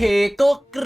เคก็ก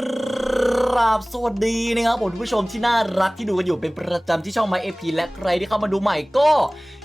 ราบสวัสดีนะครับผมทุกผู้ชมที่น่ารักที่ดูกันอยู่เป็นประจำที่ช่อง My AP และใครที่เข้ามาดูใหม่ก็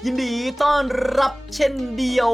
ยินดีต้อนรับเช่นเดียว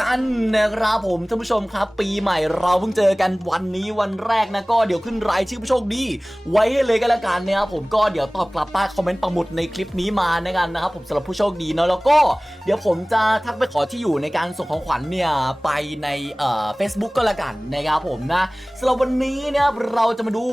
กันนะครับผมท่านผู้ชมครับ ปีใหม่เราเพิ่งเจอกันวันนี้วันแรกนะก็เดี๋ยวขึ้นรายชื่อผู้โชคดี ไว้ให้เลยกันละกันนะครับผมก็เดี๋ยวตอบกลับใต้คอมเมนต์ปังหมุดในคลิปนี้มานะกันนะครับผมสำหรับผู้โชคดีเนาะแล้วก็เดี๋ยวผมจะทักไปขอที่อยู่ในการส่งของขวัญเนี่ยไปในเอ่อ Facebook ก็แล้วกันนะครับผมนะสำหรับวันนี้นะครับเราจะมาดู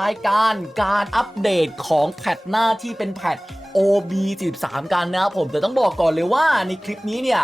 รายการการอัปเดตของแพทหน้าที่เป็นแพท OB43 กันนะครับผมแต่ต้องบอกก่อนเลยว่าในคลิปนี้เนี่ย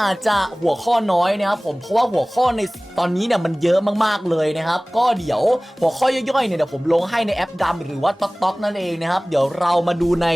อาจจะหัวข้อน้อยนะครับผมเพราะว่าหัวข้อในตอนนี้เนี่ยมันเยอะมากๆเลยนะครับ ก็เดี๋ยวหัวข้อย่อยๆเนี่ยเดี๋ยวผมลงให้ในแอปดำหรือว่าต๊อกต๊อกนั่นเองนะครับ เดี๋ยวเรามาดูใน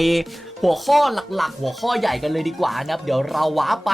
หัวข้อหลักๆ หัวข้อใหญ่กันเลยดีกว่านะครับ เดี๋ยวเราว้าไป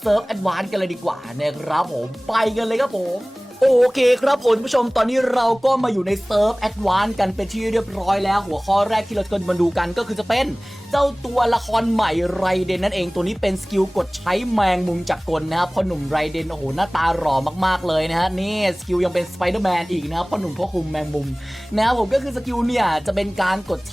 เซิร์ฟแอดวานซ์กันเลยดีกว่านะครับผมไปกันเลยครับผม โอเคครับผมผู้ชมตอนนี้เราก็มาอยู่ในเซิร์ฟแอดวานกันเป็นที่เรียบร้อยแล้ว หัวข้อแรกที่เราจะมาดูกันก็คือจะเป็นเจ้าตัวละครใหม่ไรเดนนั่นเองตัวนี้เป็นสกิลกดใช้แมงมุมจักรกลนะครับพ่อหนุ่มไรเดนโอ้โหหน้าตาหล่อมากๆเลยนะฮะนี่สกิลยังเป็นสไปเดอร์แมนอีกนะครับพ่อหนุ่มพ่อคุมแมงมุมนะครับผมก็คือสกิลเนี่ยจะเป็นการกดใ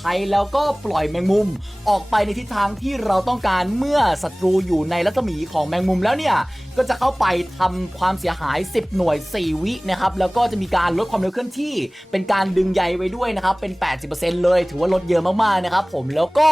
ช้แล้วก็ปล่อยแมงมุม ออกไปในทิศทางที่เราต้องการเมื่อศัตรูอยู่ในรัศมีของแมงมุมแล้วเนี่ยก็จะเข้าไปทำความเสียหาย 10 หน่วย 4วินะครับ แล้วก็จะมีการลดความเร็วเคลื่อนที่ เป็นการดึงใยไว้ด้วยนะครับ เป็น 80%เลย ถือว่าลดเยอะมากๆนะครับผม แล้วก็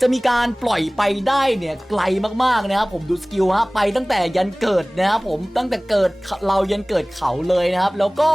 จะมีการปล่อยไปได้เนี่ยไกลมากๆนะครับผมดูสกิลฮะไปตั้งแต่ยันเกิดนะครับผมตั้งแต่เกิดเรายันเกิดเขาเลยนะครับ แล้วก็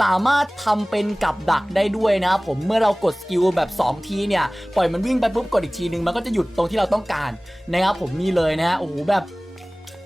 สามารถทำเป็นกับดักได้ด้วยนะครับผมเมื่อเรากดสกิลแบบ 2 ทีเนี่ย ปล่อยมันวิ่งไปปุ๊บกดอีกทีนึงมันก็จะหยุดตรงที่เราต้องการนะครับผมนี่เลยนะฮะโอ้โหแบบ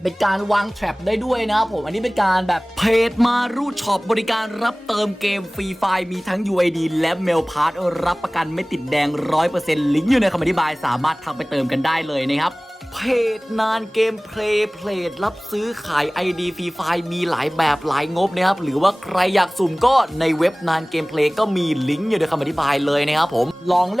เป็นการวางแทร็บได้ด้วยนะครับผมอันนี้เป็นการแบบเพจมารูช็อปบริการรับเติมเกมฟรีไฟมีทั้ง UID และเมลพาร์รับประกันไม่ติดแดง 100%ลิงก์อยู่ในคำอธิบายสามารถทักไปเติมกันได้เลยนะครับเพจนานเกมเพลย์เพลทรับซื้อขาย ID ฟรีไฟมีหลายแบบหลายงบนะครับ หรือว่าใครอยากสุ่มก็ในเว็บนานเกมเพลย์ก็มีลิงก์อยู่ในคำอธิบายเลยนะครับผม ลองเ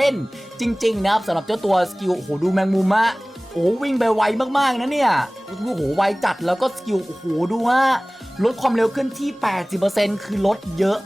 ล่นจริง ๆ นะครับสำหรับเจ้าตัวสกิลโอ้โหดูแมงมุมอะ โอ้วิ่งไปไวมากๆนะเนี่ยโอ้โหไวจัดแล้วก็สกิลโอ้โหดูว่าลดความเร็วขึ้นที่ 80%คือลดเยอะ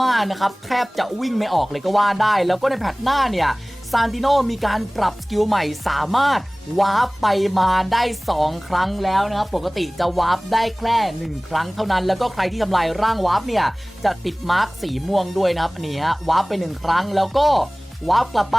มากๆนะครับแทบจะวิ่งไม่ออกเลยก็ว่าได้ แล้วก็ในแพทหน้าเนี่ยซานติโนมีการปรับสกิลใหม่สามารถวาร์ปไปมาได้ 2 ครั้งแล้วนะครับ ปกติจะวาร์ปได้แค่ 1 ครั้งเท่านั้น แล้วก็ใครที่ทำลายร่างวาร์ปเนี่ย จะติดมาร์กสีม่วงด้วยนะครับนนี้ฮะวาร์ปไป 1 ครั้งแล้วก็วาร์ปกลับไป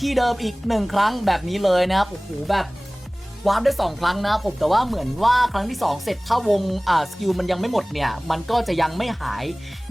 ที่เดิมอีก 1 ครั้งแบบนี้เลยนะครับโอ้โหแบบ วาร์ปได้2ครั้งนะผมแต่ว่าเหมือนว่าครั้งที่ 2 เสร็จถ้าวงอ่าสกิลมันยังไม่หมดเนี่ย มันก็จะยังไม่หาย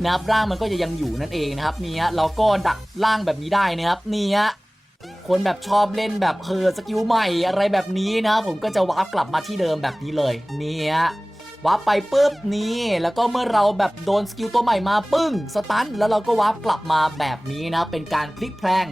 นะครับร่างมันก็จะยังอยู่นั่นเองนะครับนี่ฮะเราก็ดักร่างแบบนี้ได้นะครับนี่ฮะคนแบบชอบเล่นแบบเฮอสกิลใหม่อะไรแบบนี้นะครับผมก็จะวาร์ปกลับมาที่เดิมแบบนี้เลยนี่ฮะ วาร์ปไปปุ๊บนี่แล้วก็เมื่อเราแบบโดนสกิลตัวใหม่มาปึ้งสตันแล้วเราก็วาร์ปกลับมาแบบนี้นะ เป็นการพลิกแพลง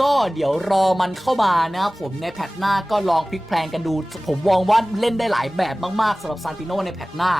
ก็เดี๋ยวรอมันเข้ามานะครับผมในแพทหน้าก็ลองพลิกแพลงกันดู ผมมองว่าเล่นได้หลายแบบมากๆสำหรับซานติโนในแพทหน้า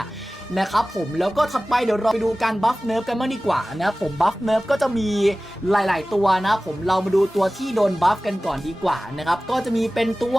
นะครับผมแล้วก็ถัดไปเดี๋ยวเราไปดูการบัฟเนิร์ฟกันมางดีกว่านะครับผมบัฟเนิร์ฟก็จะมีหลาย ๆ ตัวนะ ผมเรามาดูตัวที่โดนบัฟกันก่อนดีกว่านะครับก็จะมีเป็นตัว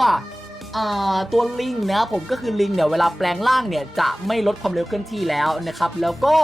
ตัวลิงนะครับผมก็คือลิงเนี่ยเวลาแปลงร่างเนี่ยจะไม่ลดความเร็วเคลื่อนที่แล้วนะครับ แล้วก็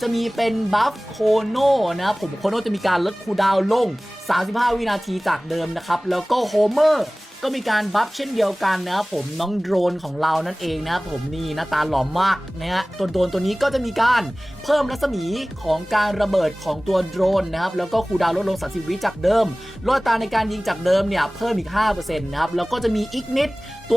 จะมีเป็นบัฟโคโนนะครับผมโคโนจะมีการลดคูลดาวลง 35 วินาทีจากเดิมนะครับ แล้วก็โฮเมอร์ ก็มีการบัฟเช่นเดียวกันนะครับผมน้องโดรนของเรานั่นเองนะครับผมนี่หน้าตาหล่อมากนะฮะตัวโดรนตัวนี้ก็จะมีการเพิ่มรัศมีของการระเบิดของตัวโดรนนะครับแล้วก็คูดาวลดลง30วิจากเดิมลดตาในการยิงจากเดิมเนี่ยเพิ่มอีก5%นะครับแล้วก็จะมีอีกนิดตั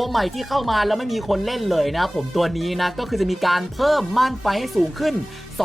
วใหม่ที่เข้ามาแล้วไม่มีคนเล่นเลยนะครับผมตัวนี้นะก็คือจะมีการเพิ่มม่านไฟให้สูงขึ้น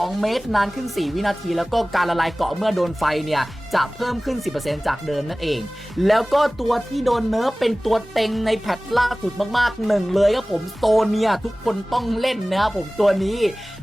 2 เมตรนานขึ้น 4 วินาที แล้วก็การละลายเกาะเมื่อโดนไฟเนี่ยจะเพิ่มขึ้น 10%จากเดิมนั่นเอง แล้วก็ตัวที่โดนเนิร์ฟเป็นตัวเต็งในแพทล่าสุดมากๆหนึ่งเลยครับผมโตเนียทุกคนต้องเล่นนะครับผมตัวนี้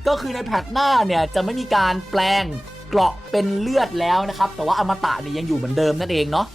ก็คือในแพทหน้าเนี่ยจะไม่มีการแปลงเกราะเป็นเลือดแล้วนะครับ แต่ว่าอมตะเนี่ยยังอยู่เหมือนเดิมนั่นเองเนาะ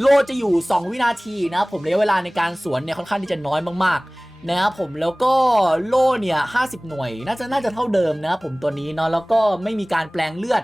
โลจะอยู่ 2 วินาทีนะผมระยะเวลาในการสวนเนี่ยค่อนข้างที่จะน้อยมากๆ นะครับผมแล้วก็โล่เนี่ย50หน่วย น่าจะน่าจะเท่าเดิมนะครับผมตัวนี้เนาะแล้วก็ไม่มีการแปลงเลือด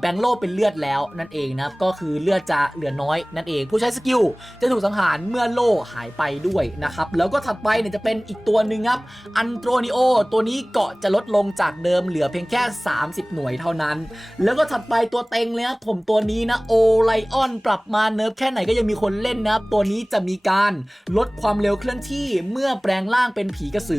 แบงโลเป็นเลือดแล้วนั่นเองนะครับก็คือเลือดจะเหลือน้อยนั่นเอง ผู้ใช้สกิลจะถูกสังหารเมื่อโลหายไปด้วยนะครับแล้วก็ถัดไปเนี่ยจะเป็นอีกตัวหนึ่งครับอันโตรนิโอตัวนี้เกาะจะลดลงจากเดิมเหลือเพียงแค่ 30 หน่วยเท่านั้น แล้วก็ถัดไปตัวเต็งเลยนะผมตัวนี้นะโอไลออนปรับมาเนิร์ฟแค่ไหนก็ยังมีคนเล่นนะครับตัวนี้จะมีการลดความเร็วเคลื่อนที่เมื่อแปลงร่างเป็นผีกระสื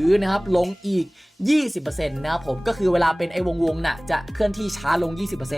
อนะครับลงอีก 20%นะครับผมก็คือเวลาเป็นไอ้วงวงๆน่ะจะเคลื่อนที่ช้าลง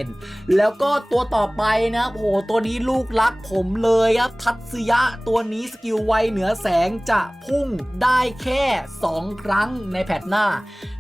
20%แล้วก็ตัวต่อไปนะครับโอ้โหตัวนี้ลูกรักผมเลยครับทัตสึยะตัวนี้สกิลไวเหนือแสงจะพุ่งได้แค่ 2 ครั้งในแพทหน้า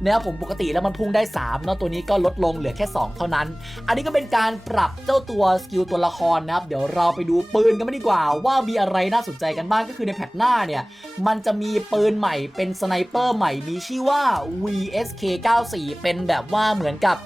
นะครับผมปกติแล้วมันพุ่งได้3เนาะตัวนี้ก็ลดลงเหลือแค่ 2 เท่านั้น อันนี้ก็เป็นการปรับเจ้าตัวสกิลตัวละครนะครับเดี๋ยวเราไปดูปืนกันไม่ดีกว่า ว่ามีอะไรน่าสนใจกันบ้างก็คือในแพทหน้าเนี่ยมันจะมีปืนใหม่เป็นสไนเปอร์ใหม่มีชื่อว่า VSK 94เป็นแบบว่าเหมือนกับ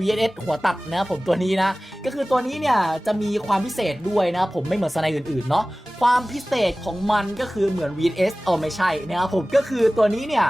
VSS หัวตัดนะผมตัวนี้นะ ก็คือตัวนี้เนี่ยจะมีความพิเศษด้วยนะผมไม่เหมือนสไนอื่นๆเนาะความพิเศษของมันก็คือเหมือน VSS เออไม่ใช่นะครับผมก็คือตัวนี้เนี่ย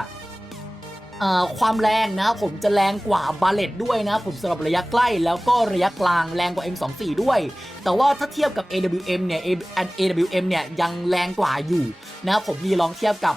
ความแรงนะผมจะแรงกว่าบาเลตด้วยนะผมสำหรับระยะใกล้แล้วก็ระยะกลางแรงกว่า M24 ด้วย แต่ว่าถ้าเทียบกับ AWM เนี่ย A- AWM เนี่ยยังแรงกว่าอยู่นะครับผมมีลองเทียบกับ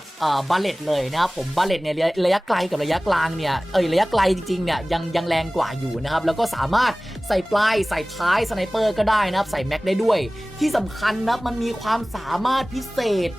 บาเลตเลยนะครับผมบาเลตเนี่ยระยะไกลกับระยะกลางเนี่ยเอยระยะไกลจริงๆเนี่ยยังยังแรงกว่าอยู่นะครับแล้วก็สามารถใส่ปลายใส่ท้ายสไนเปอร์ก็ได้นะครับใส่แม็กได้ด้วย ที่สำคัญนะมันมีความสามารถพิเศษ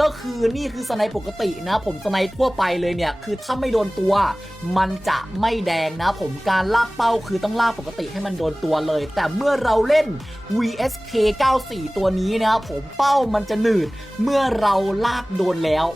ก็คือนี่คือสไนปกตินะ ผมสไนทั่วไปเลยเนี่ย คือถ้าไม่โดนตัว มันจะไม่แดงนะ ผมการลากเป้าคือต้องลากปกติให้มันโดนตัวเลย แต่เมื่อเราเล่น VSK 94 ตัวนี้นะครับผมเป้ามันจะหนืด เมื่อเราลากโดนแล้ว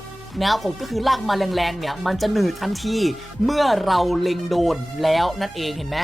นะครับผมก็คือลากมาแรงๆเนี่ย มันจะหนืดทันที เมื่อเราเล็งโดนแล้วนั่นเองเห็นไหม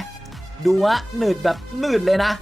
ดูว่าหนืดแบบหนืดเลยนะ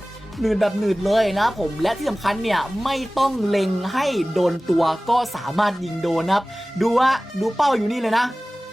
หนืดแบบหนืดเลยนะผมและที่สำคัญเนี่ยไม่ต้องเล็งให้โดนตัวก็สามารถยิงโดนนะครับ ดูว่าดูเป้าอยู่นี่เลยนะ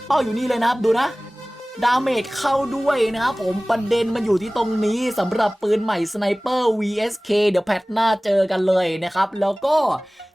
เป้าอยู่นี่เลยนะครับดูนะ ดาเมจเข้าด้วยนะครับผมประเด็นมันอยู่ที่ตรงนี้สำหรับปืนใหม่สไนเปอร์ VSK เดี๋ยวแพทหน้าเจอกันเลยนะครับ แล้วก็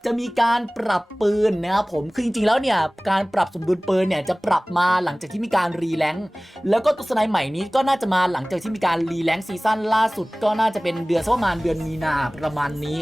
จะมีการปรับปืนนะครับผมคือจริงๆแล้วเนี่ยการปรับสมดุลปืนเนี่ยจะปรับมาหลังจากที่มีการรีแลงค์แล้วก็ตัวสไนใหม่นี้ก็น่าจะมาหลังจากที่มีการรีแลงค์ซีซั่นล่าสุด ก็น่าจะเป็นเดือนประมาณเดือนมีนาประมาณนี้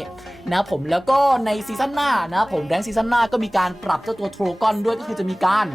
นะครับผมแล้วก็ในซีซั่นหน้านะครับผมแรงซีซั่นหน้าก็มีการปรับเจ้าตัวโทรกอนด้วยก็คือจะมีการ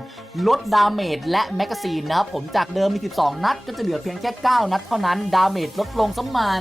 ลดดาเมจและแมกกาซีนนะครับผมจากเดิมมี 12 นัด ก็จะเหลือเพียงแค่ 9 นัดเท่านั้น ดาเมจลดลงสักมาณ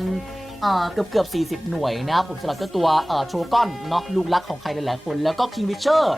เกือบเกือบ 40 หน่วยนะครับผมสำหรับเจ้าตัวโทรกอนเนาะลูกรักของใครหลายๆคน แล้วก็คิงวิเชอร์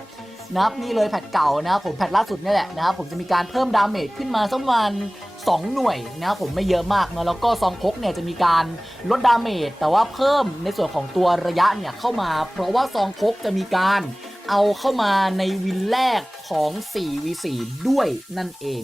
นะครับนี่เลยแพทเก่านะครับผมแพทล่าสุดนี่แหละนะครับผมจะมีการเพิ่มดาเมจขึ้นมาสักประมาณ2หน่วยนะครับผมไม่เยอะมากนะแล้วก็ซองพกเนี่ยจะมีการลดดาเมจแต่ว่าเพิ่มในส่วนของตัวระยะเนี่ยเข้ามา เพราะว่าซองพกจะมีการเอาเข้ามาในวินแรกของ 4v4 ด้วยนั่นเอง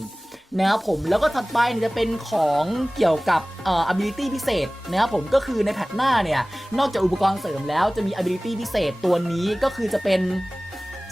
นะครับผมแล้วก็ถัดไปเนี่ยจะเป็นของเกี่ยวกับเอ่อ ability พิเศษนะครับผมก็คือในแพทหน้าเนี่ย นอกจากอุปกรณ์เสริมแล้วจะมี ability พิเศษตัวนี้ก็คือจะเป็น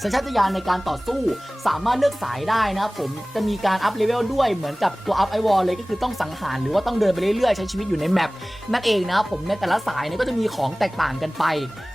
สัญชาตญาณในการต่อสู้สามารถเลือกสายได้นะครับผมจะมีการอัพเลเวลด้วยเหมือนกับตัวอัพไอวอลเลยก็คือต้องสังหารหรือว่าต้องเดินไปเรื่อยๆ ใช้ชีวิตอยู่ในแมปนั่นเองนะครับผมในแต่ละสายเนี่ยก็จะมีของแตกต่างกันไป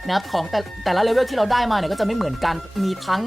นะครับของแต่แต่ละเลเวลที่เราได้มาเนี่ยก็จะไม่เหมือนกันมีทั้ง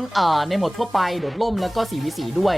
ในโหมดทั่วไปโดดร่มแล้วก็ 4v4 ด้วย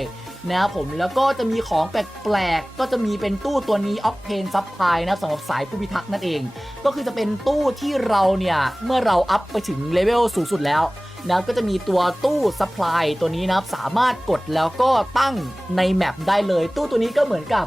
นะครับผมแล้วก็จะมีของแปลกๆก็จะมีเป็นตู้ตัวนี้ Octane Supply นะสำหรับสายผู้พิทักษ์นั่นเอง ก็คือจะเป็นตู้ที่เราเนี่ยเมื่อเราอัพไปถึงเลเวลสูงสุดแล้วนะก็จะมีตัวตู้ supply ตัวนี้นะครับสามารถกดแล้วก็ตั้งในแมปได้เลย ตู้ตัวนี้ก็เหมือนกับ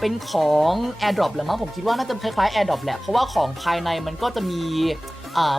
เป็นของ AirDrop แหละมั้งผมคิดว่าน่าจะคล้ายๆ AirDrop แหละ เพราะว่าของภายในมันก็จะมี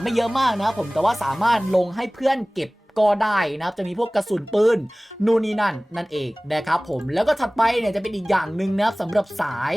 ไม่เยอะมากนะครับผมแต่ว่าสามารถลงให้เพื่อนเก็บ ก็ได้นะครับ จะมีพวกกระสุนปืนนู่นนี่นั่นนั่นเองนะครับผมแล้วก็ถัดไปเนี่ยจะเป็นอีกอย่างหนึ่งนะครับสำหรับสาย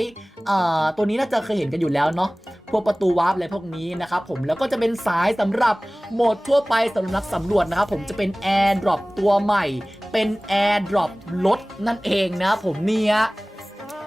เอ่อตัวนี้น่าจะเคยเห็นกันอยู่แล้วเนาะพวกประตูวาร์ปอะไรพวกนี้นะครับผมแล้วก็จะเป็นสายสำหรับโหมดทั่วไปสำหรับนักสำรวจนะครับผมจะเป็น Air Drop ตัวใหม่ เป็น Air Drop รถนั่นเองนะครับผมเนี่ย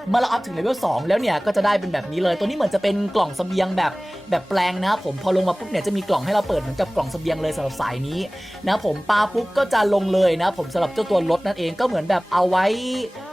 เมื่อเราอัพถึงเลเวล2แล้วเนี่ยก็จะได้เป็นแบบนี้เลย ตัวนี้เหมือนจะเป็นกล่องเสบียงแบบแบบแปลงนะครับผมพอลงมาปุ๊บเนี่ยจะมีกล่องให้เราเปิดเหมือนกับกล่องเสบียงเลยสำหรับสายนี้นะผมปาปุ๊บก็จะลงเลยนะผมสำหรับเจ้าตัวรถนั่นเองก็เหมือนแบบเอาไว้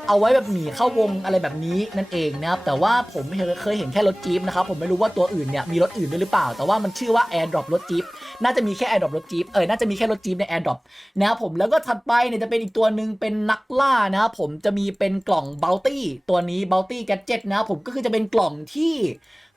เอาไว้แบบหนีเข้าวงอะไรแบบนี้นั่นเองนะครับแต่ว่าผมเคยเห็นแค่รถจี๊ปนะครับผมไม่รู้ว่าตัวอื่นเนี่ยมีรถอื่นด้วยหรือเปล่า แต่ว่ามันชื่อว่า AirDrop รถจี๊ปน่าจะมีแค่ AirDrop รถจี๊ปเออน่าจะมีแค่รถจี๊ปใน AirDrop นะครับผมแล้วก็ถัดไปเนี่ยจะเป็นอีกตัวหนึ่งเป็นนักล่านะครับผมจะมีเป็นกล่อง Bounty ตัวนี้ Bounty Gadget นะครับผมก็คือจะเป็นกล่องที่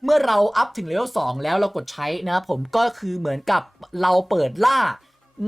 เมื่อเราอัพถึงเลเวล2แล้วเรากดใช้นะครับผมก็คือเหมือนกับเราเปิดล่า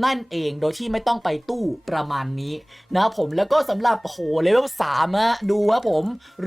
นั่นเองโดยที่ไม่ต้องไปตู้ประมาณนี้นะครับผมแล้วก็สำหรับโหเลเวลสามะดูว่าผม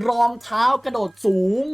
รองเท้ากระโดดสูง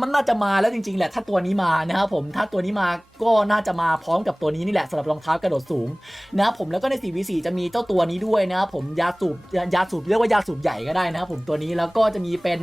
มันน่าจะมาแล้วจริงๆแหละ ถ้าตัวนี้มานะครับผมถ้าตัวนี้มาก็น่าจะมาพร้อมกับตัวนี้นี่แหละสำหรับรองเท้ากระโดดสูงนะครับผมแล้วก็ใน 4v4 จะมีเจ้าตัวนี้ด้วยนะครับผมยาสูบยาสูบเรียกว่ายาสูบใหญ่ก็ได้นะครับผมตัวนี้แล้วก็จะมีเป็น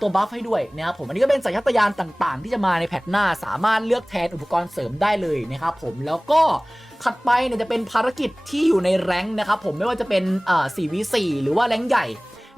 ตัวบัฟให้ด้วยนะครับผมอันนี้ก็เป็นสัญชาตญาณต่างๆ ที่จะมาในแพทหน้า สามารถเลือกแทนอุปกรณ์เสริมได้เลยนะครับผมแล้วก็ถัดไปเนี่ยจะเป็นภารกิจที่อยู่ในแรงนะครับผมไม่ว่าจะเป็นอ่า 4v4 หรือว่าแรงใหญ่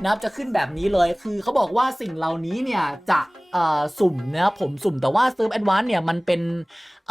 นะครับจะขึ้นแบบนี้เลยคือเขาบอกว่าสิ่งเหล่านี้เนี่ยจะอ่าสุ่มนะครับผมสุ่มแต่ว่าเซิร์ฟแอดวานเนี่ยมันเป็น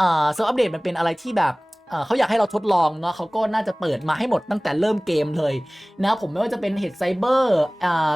อ่าเซิร์ฟอัปเดตมันเป็นอะไรที่แบบ เขาอยากให้เราทดลองเนาะเขาก็น่าจะเปิดมาให้หมดตั้งแต่เริ่มเกมเลยนะครับผมไม่ว่าจะเป็นเฮดไซเบอร์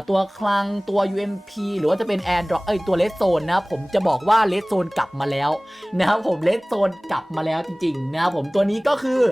ตัวคลังตัว UMP หรือว่าจะเป็น Air Drop เอ้ยตัวเลสโซนนะผมจะบอกว่าเลสโซนกลับมาแล้วนะครับผมเลสโซนกลับมาแล้วจริงๆนะครับผมตัวนี้ก็คือ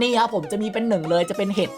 นี่ครับผมจะมีเป็นหนึ่งเลยจะเป็นเห็ด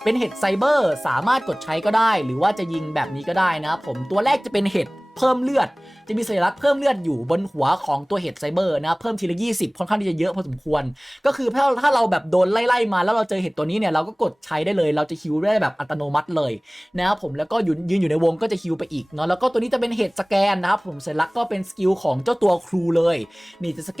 เป็นเห็ดไซเบอร์สามารถกดใช้ก็ได้ หรือว่าจะยิงแบบนี้ก็ได้นะครับผมตัวแรกจะเป็นเห็ด เพิ่มเลือด จะมีสัญลักษณ์เพิ่มเลือดอยู่บนหัวของตัวเห็ดไซเบอร์นะครับเพิ่มทีละ 20 ค่อนข้างที่จะเยอะพอสมควร ก็คือถ้าถ้าเราแบบโดนไล่ๆมาแล้วเราเจอเห็ดตัวนี้เนี่ยเราก็กดใช้ได้เลย เราจะฮิวได้แบบอัตโนมัติเลยนะครับผมแล้วก็ยืนยืนอยู่ในวงก็จะฮิวไปอีกเนาะแล้วก็ตัวนี้จะเป็นเห็ดสแกนนะครับผมสัญลักษณ์ก็เป็นสกิลของเจ้าตัวครูเลย นี่จะสแก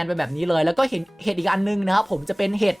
นไปแบบนี้เลย แล้วก็เห็นเห็ดอีกอันนึงนะครับผมจะเป็นเห็ด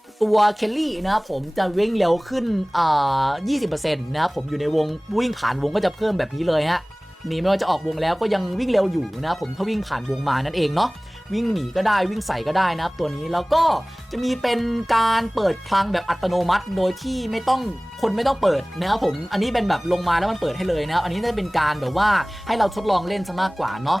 ตัวเคลลี่นะครับผมจะวิ่งเร็วขึ้นอ่า20%นะครับผมอยู่ในวงวิ่งผ่านวงก็จะเพิ่มแบบนี้เลยฮะ นี่ไม่ว่าจะออกวงแล้วก็ยังวิ่งเร็วอยู่นะผมถ้าวิ่งผ่านวงมานั่นเองเนาะ วิ่งหนีก็ได้วิ่งใส่ก็ได้นะครับตัวนี้แล้วก็จะมีเป็นการเปิดคลังแบบอัตโนมัติ โดยที่ไม่ต้องคนไม่ต้องเปิดนะครับผมอันนี้เป็นแบบลงมาแล้วมันเปิดให้เลยนะครับอันนี้จะเป็นการแบบว่าให้เราทดลองเล่นซะมากกว่าเนาะ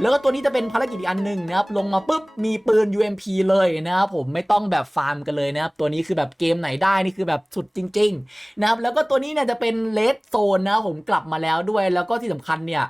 แล้วก็ตัวนี้จะเป็นภารกิจอีกอันหนึ่งนะครับลงมาปุ๊บมีปืน UMP เลยนะครับผมไม่ต้องแบบฟาร์มกันเลยนะครับตัวนี้คือแบบเกมไหนได้นี่คือแบบสุดจริงๆนะครับแล้วก็ตัวนี้เนี่ยจะเป็นเลดโซนนะครับผมกลับมาแล้วด้วย แล้วก็ที่สำคัญเนี่ย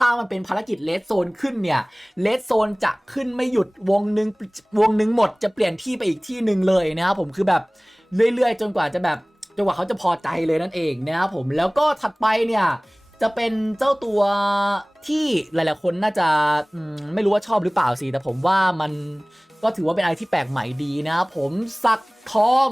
ถ้ามันเป็นภารกิจเลดโซนขึ้นเนี่ยเลดโซนจะขึ้นไม่หยุดวงหนึ่งวงหนึ่งหมดจะเปลี่ยนที่ไปอีกที่หนึ่งเลยนะครับผมคือแบบเรื่อยๆ จนกว่าจะแบบจนกว่าเขาจะพอใจเลยนั่นเองนะครับผมแล้วก็ถัดไปเนี่ยจะเป็นเจ้าตัวที่หลาย ๆ คนน่าจะมไม่รู้ว่าชอบหรือเปล่าสิแต่ผมว่ามันก็ถือว่าเป็นอะไรที่แปลกใหม่ดีนะครับผมสักทอง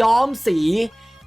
ย้อมสี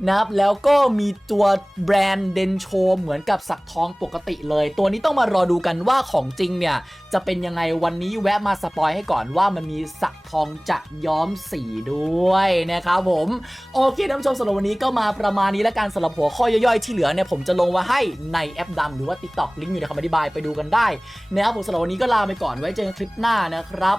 นะครับแล้วก็มีตัวแบรนด์เดนโชเหมือนกับสักทองปกติเลย ตัวนี้ต้องมารอดูกันว่าของจริงเนี่ยจะเป็นยังไงวันนี้แวะมาสปอยให้ก่อนว่ามันมีสักทองจะย้อมสีด้วยนะครับผมโอเคท่านผู้ชมสำหรับวันนี้ก็มาประมาณนี้แล้วกันสำหรับหัวข้อย่อยๆที่เหลือเนี่ยผมจะลงไว้ให้ในแอปดำหรือว่า TikTok ลิงก์อยู่ในคำอธิบายไปดูกันได้นะครับผมสำหรับวันนี้ก็ลาไปก่อนไว้เจอกันคลิปหน้านะครับ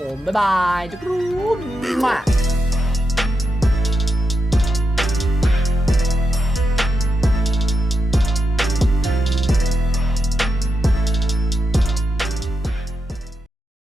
ผมบ๊ายบายจุ๊กรูม